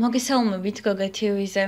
მოგესალმებით გოგათივიზე.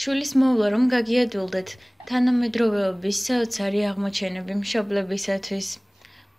შვილის მოვლა რომ გაგიადვილდეთ თანამედროვეობის საოცარი აღმოჩენები მშობლებისათვის.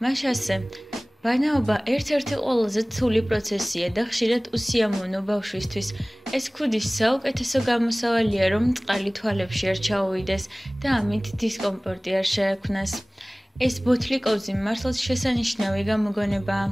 მას ასე ბანაობა ერთ-ერთი ყველაზე თული პროცესია და ხშირად უსიამოვნო ბავშვისთვის. ეს ქუდის საუკეთესო გამოსავალია, რომ წყალი თვალებში არ ჩაუვიდეს და ამით დისკომფორტი არ შეექმნას. ეს ბოთლიკოზი მართლაც შესანიშნავი გამოგონებაა,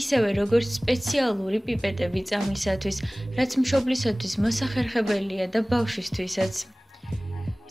ისევე როგორც სპეციალური პიპეტები წამლისათვის, რაც მშობლისათვის მოსახერხებელია და ბავშვისთვისაც.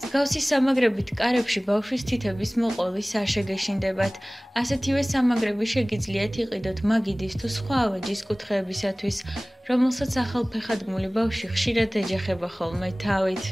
მსგავსი სამაგრებით კარებში ბავშვის თითების მოყოლის არ შეგეშინდებათ. ასეთივე სამაგრები შეგიძლიათ იყიდოთ მაგიდის თუ სხვა ავეჯის კუთხეებისათვის, რომელსაც ახალფეხადმული ბავშვი ხშირად ეჯახება ხოლმე თავით.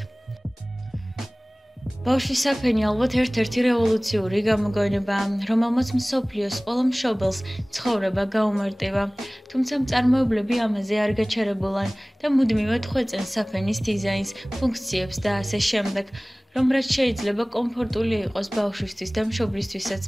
ბავშვის საფენი ალბათ ერთ-ერთი რევოლუციური გამოგონებაა, რომელმაც მსოფლიოს ყველა მშობელს ცხოვრება გაუმარტივა. თუმცა მწარმოებლები ამაზე არ გაჩერებულან და მუდმივად ხვეწენ საფენის დიზაინს, ფუნქციებს და ასე შემდეგ, რომ რაც შეიძლება კომფორტული იყოს ბავშვისთვის და მშობლისთვისაც.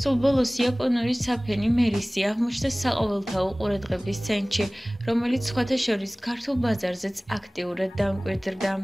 სულ ბოლოს იაპონური საფენი მერისი აღმოჩნდა საყოველთაო ყურადღების ცენტრში, რომელიც სხვათა შორის ქართულ ბაზარზეც აქტიურად დამკვიდრდა.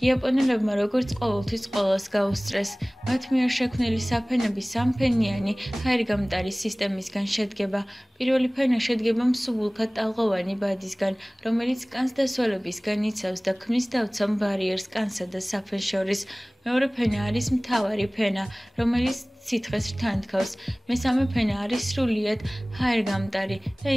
იაპონელებმა როგორც ყოველთვის ყოველს გაუსწრეს, მათ მიერ შექმნილი საფენები სამფენიანი ჰაერგამტარი სისტემისგან შედგება. პირველი ფენა შედგება მსუბუქა ტალღოვანი ბადისგან, რომელიც კანს დასვალებისგან იცავს და ქმნის დავცამ ბარიერს კანსა და საფენს შორის. მეორე ფენა არის მთავარი ფენა, რომელიც სითხეს თანთქავს. მესამე ფენა არის სრულიად ჰაერგამტარი და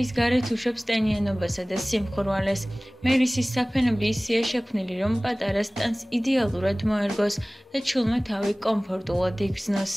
ის გარეთ უშვებს ტენიანობასა და სიმხურვალეს. მერისის საფენები ისეა შექმნილი, რომ პატარა სტანს იდეალურად მოერგოს და ჩულმა თავი კომფორტულად იგრძნოს.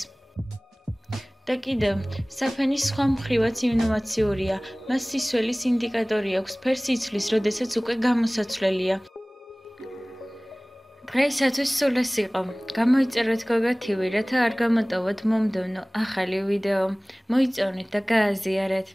და კიდევ, საფენის სხვა მხრივაც ინოვაციურია. მას სისვლის ინდიკატორი აქვს, ფერს იცვლის, როდესაც უკვე გამოსაცვლელია. დღეისათვის სულ ეს იყო. გამოიწერეთ გოგათივი, რათა არ გამოტოვოთ მომდევნო ახალი ვიდეო. მოიწონეთ და გააზიარეთ.